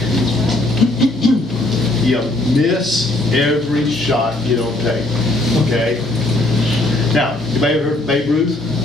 you miss every shot you don't take." Okay. Now, anybody ever heard of Babe Ruth?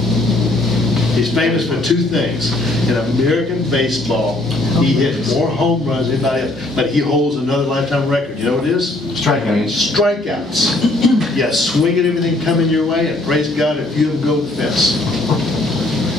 He's famous for two things. In American baseball, he hit more home runs than anybody else, but he holds another lifetime record. You know what it is? Strikeouts. Strikeouts. Yeah, swing at everything coming your way, and praise God if you don't go to the fence.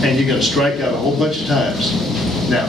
And you're gonna strike out a whole bunch of times. Now,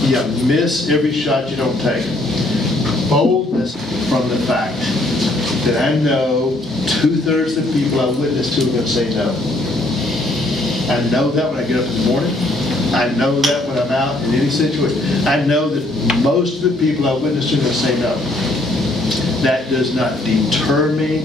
you miss every shot you don't take. Boldness from the fact that I know two-thirds of the people I witness to are gonna say no. I know that when I get up in the morning. I know that when I'm out in any situation. I know that most of the people I witness to are going to say no. That does not deter me.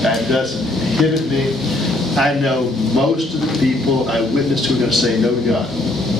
That doesn't inhibit me. I know most of the people I witness to are going to say no to God.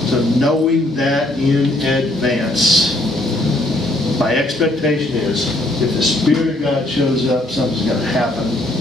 So knowing that in advance, my expectation is if the Spirit of God shows up, something's going to happen.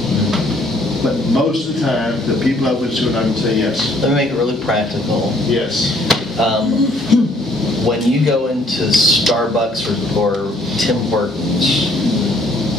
But most of the time, the people I witness to not going to say yes. Let me make it really practical. Yes. Um, when you go into Starbucks or, or Tim Hortons,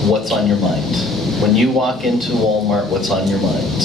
what's on your mind? When you walk into Walmart, what's on your mind?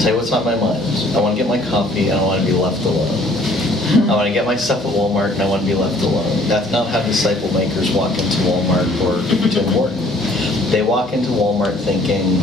Tell you what's on my mind. I want to get my coffee and I want to be left alone. I want to get my stuff at Walmart and I want to be left alone. That's not how disciple makers walk into Walmart or Tim Horton. They walk into Walmart thinking,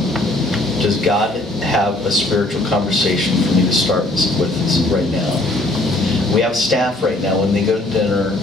does God have a spiritual conversation for me to start with right now? We have staff right now, when they go to dinner,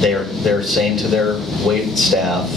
they're, they're saying to their wait staff,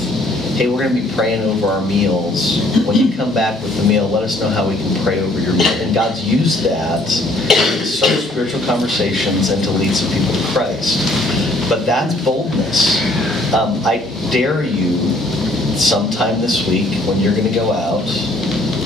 hey, we're going to be praying over our meals. When you come back with the meal, let us know how we can pray over your meal. And God's used that to start spiritual conversations and to lead some people to Christ. But that's boldness. Um, I dare you sometime this week when you're going to go out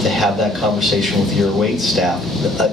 to have that conversation with your wait staff. Uh,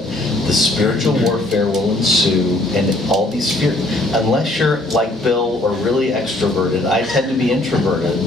The spiritual warfare will ensue, and all these spirit, unless you're like Bill or really extroverted, I tend to be introverted,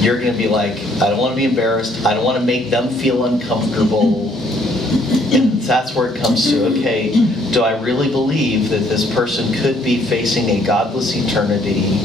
you're going to be like, I don't want to be embarrassed, I don't want to make them feel uncomfortable. And that's where it comes to, okay, do I really believe that this person could be facing a godless eternity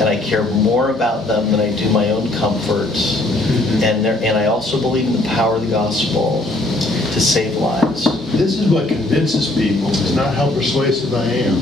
and I care more about them than I do my own comfort? Mm-hmm. And there, and I also believe in the power of the gospel to save lives. This is what convinces people. It's not how persuasive I am.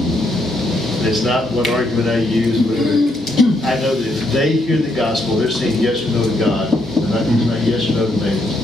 It's not what argument I use, whatever. I know that if they hear the gospel, they're saying yes or no to God, and not, not yes or no to me.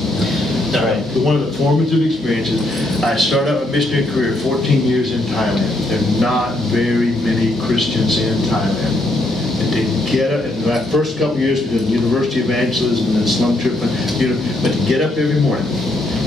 All right. One of the formative experiences, I started out my missionary career 14 years in Thailand. There are not very many Christians in Thailand. And to get up, in my first couple of years, we did university evangelism and then slum trip, but, you know, but to get up every morning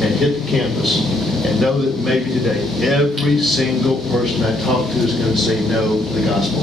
and hit the campus and know that maybe today, every single person I talk to is going to say no to the gospel.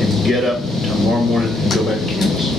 And get up tomorrow morning and go back to campus.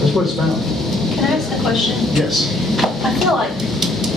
That's what it's about. Can I ask a question? Yes. I feel like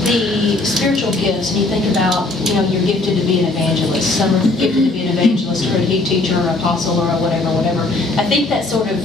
the spiritual gifts, and you think about, you know, you're gifted to be an evangelist. Some are gifted to be an evangelist or a teacher or an apostle or whatever, whatever. I think that sort of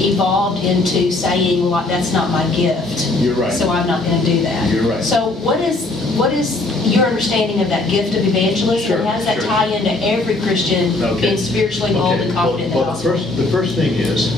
evolved into saying, well, that's not my gift. You're right. So I'm not going to do that. You're right. So what is, what is your understanding of that gift of evangelism? Sure, And how does that sure. tie into every Christian Okay. being spiritually bold Okay, and confident in the well- gospel? Well, the first, the first thing is,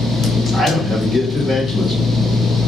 I don't have a gift of evangelism.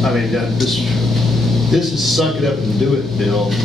I mean, this, this is suck it up and do it, Bill.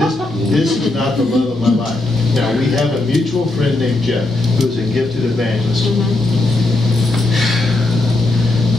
This, this is not the love of my life. Now, we have a mutual friend named Jeff, who is a gifted evangelist. Mm-hmm.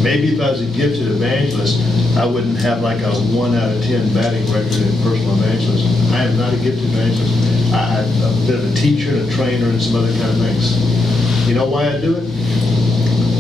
Maybe if I was a gifted evangelist, I wouldn't have like a one out of 10 batting record in personal evangelism. I am not a gifted evangelist. I, I'm a bit of a teacher and a trainer and some other kind of things. You know why I do it?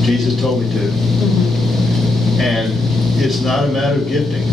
Jesus told me to. Mm-hmm. And it's not a matter of gifting.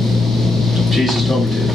Jesus told me to.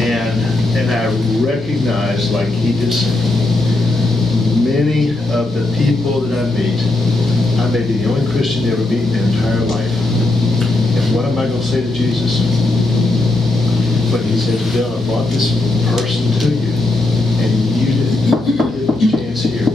And, and I recognize, like he just many of the people that I meet, I may be the only Christian they ever meet in their entire life. And what am I going to say to Jesus? But he said, Bill, I brought this person to you, and you didn't give a chance here.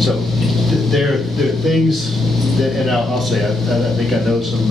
So th- there, there are things that, and I'll, I'll say, I, I think I know some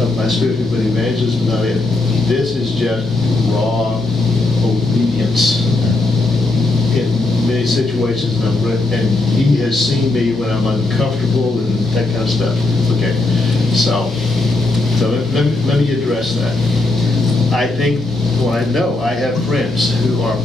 of my spiritual, but evangelism is not it. This is just raw obedience in many situations, and I'm, and he has seen me when I'm uncomfortable and that kind of stuff. Okay, so, so let, let me- let me address that. I think, well, I know, I have friends who are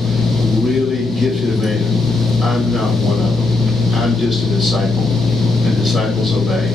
really gifted evangelists. I'm not one of them. I'm just a disciple, and disciples obey.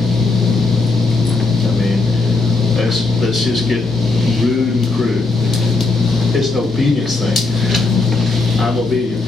Let's, let's just get rude and crude. It's an obedience thing. I'm obedient.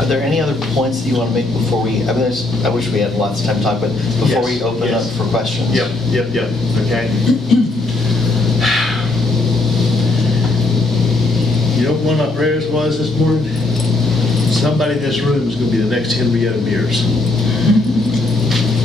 Are there any other points that you want to make before we, I mean, I wish we had lots of time to talk, but before Yes, we open up for questions? Yep, yep, yep, okay. You know what one of my prayers was this morning? Somebody in this room is gonna be the next Henrietta Mears.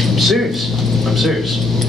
I'm serious, I'm serious.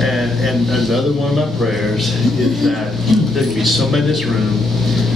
And, and another one of my prayers is that there can be somebody in this room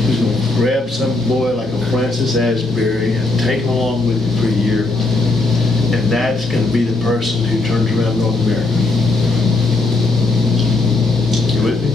who's gonna grab some boy like a Francis Asbury and take him along with you for a year. And that's gonna be the person who turns around North America. You with me?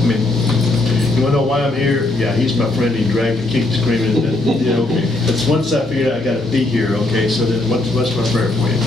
I mean, you wanna know why I'm here? Yeah, he's my friend, he dragged me, kicked, screaming, you know. But once I figured I gotta be here, okay, so then what's, what's my prayer for you?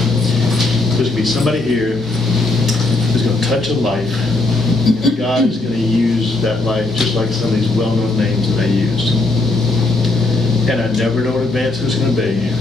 There's gonna be somebody here touch a life, and God is gonna use that life just like some of these well-known names that I used. And I never know in advance who it's gonna be.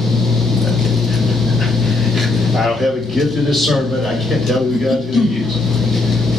I don't have a gift of discernment, I can't tell who God's gonna use.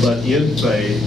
But in faith,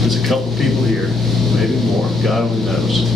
there's a couple people here, maybe more, God only knows.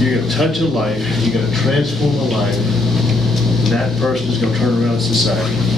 You're gonna touch a life, you're gonna transform a life, and that person is gonna turn around society.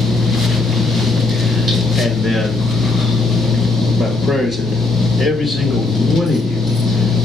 And then, my prayer is that every single one of you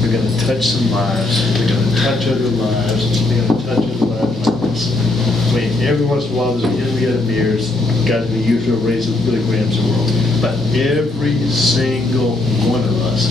are gonna touch some lives, We're gonna touch other lives, We're gonna touch other lives like this. I mean, every once in a while, there's a Henrietta Mears, God's gonna use to raise the Billy Grahams of the world. But every single one of us,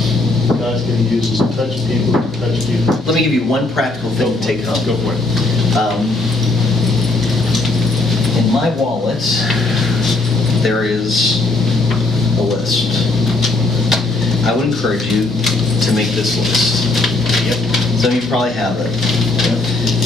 God's gonna use us to touch people, to touch people. Let me give you one practical thing to take home. Go for it. Um, In my wallet, there is a list. I would encourage you to make this list. Some of you probably have it.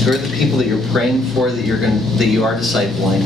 Who are the people that you're praying for that you're going, that you are discipling?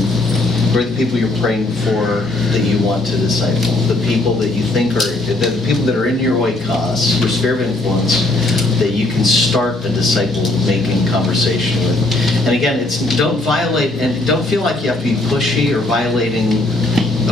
Who are the people you're praying for that you want to disciple? The people that you think are, the people that are in your way cause, your sphere of influence, that you can start a disciple-making conversation with. And again, it's, don't violate, and don't feel like you have to be pushy or violating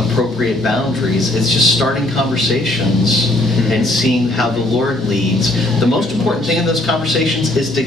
appropriate boundaries. It's just starting conversations mm-hmm. and seeing how the Lord leads. The most important thing in those conversations is to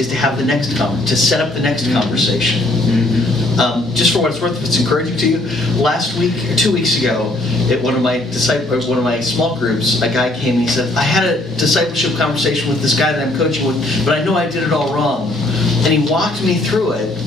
is to have the next con to set up the next mm-hmm. conversation. Mm-hmm. Um, just for what it's worth, if it's encouraging to you, last week two weeks ago, at one of my disciple, one of my small groups, a guy came and he said, "I had a discipleship conversation with this guy that I'm coaching with, but I know I did it all wrong." And he walked me through it,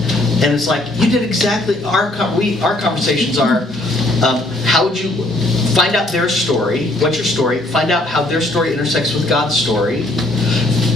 and it's like you did exactly our we our conversations are. Um, how would you find out their story? What's your story? Find out how their story intersects with God's story.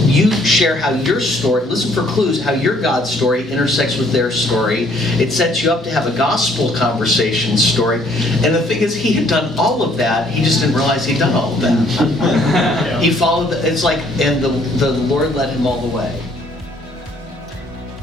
You share how your story, listen for clues, how your God's story intersects with their story. It sets you up to have a gospel conversation story. And the thing is, he had done all of that. He just didn't realize he'd done all of that. he followed, the, it's like, and the, the Lord led him all the way.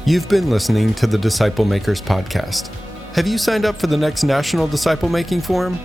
You've been listening to the Disciple Makers podcast. Have you signed up for the next National Disciple Making Forum?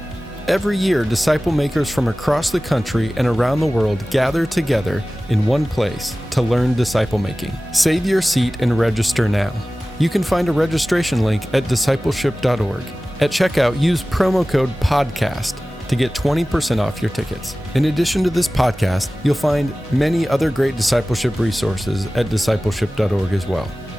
Every year, disciple makers from across the country and around the world gather together in one place to learn disciple making. Save your seat and register now. You can find a registration link at discipleship.org. At checkout, use promo code PODCAST to get 20% off your tickets. In addition to this podcast, you'll find many other great discipleship resources at discipleship.org as well.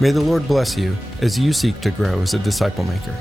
May the Lord bless you as you seek to grow as a disciple maker.